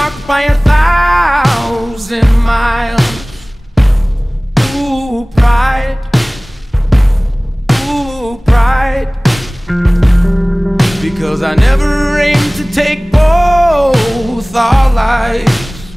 missed my mark by a thousand miles. Ooh, pride. Ooh, pride. Because I never aim to take both our lives.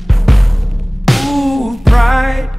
Ooh, pride.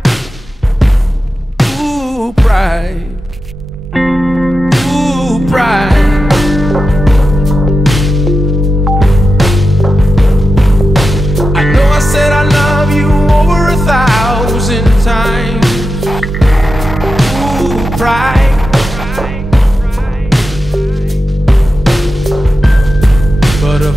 Ooh, pride.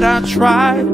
That I tried.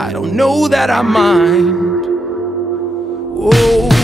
I don't know that I mind. Oh,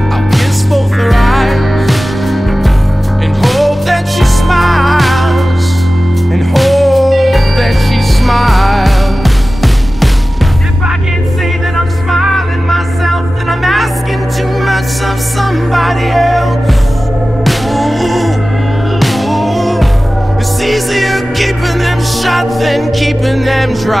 than keeping them dry.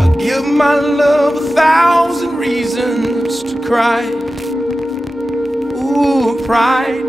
I give my love a thousand reasons to cry. Ooh, pride.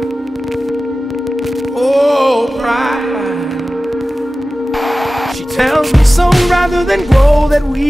Oh, pride. She tells me so rather than grow that we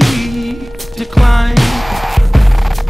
decline.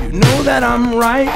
You know that I'm right.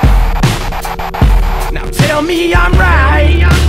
Now tell me I'm right.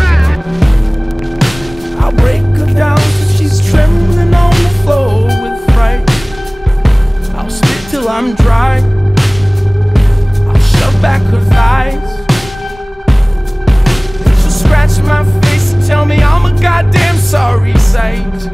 Sorry sight.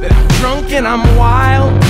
That I'm drunk and I'm wild.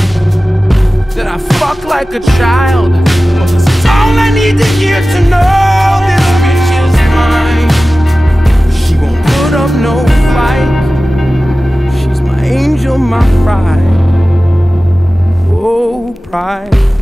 That I fuck like a child. This is all I need to hear to know this bitch is mine. She won't put up no fight. She's my angel, my pride. Oh, pride.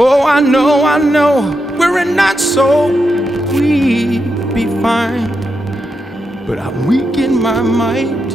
Oh, I know, I know, we're not so we be fine. But I'm weak in my might,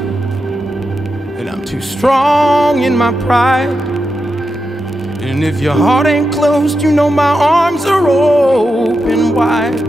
and I'm too strong in my pride. And if your heart ain't closed, you know my arms are open wide.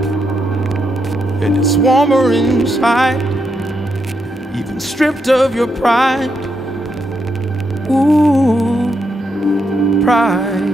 And it's warmer inside, even stripped of your pride. Ooh, pride.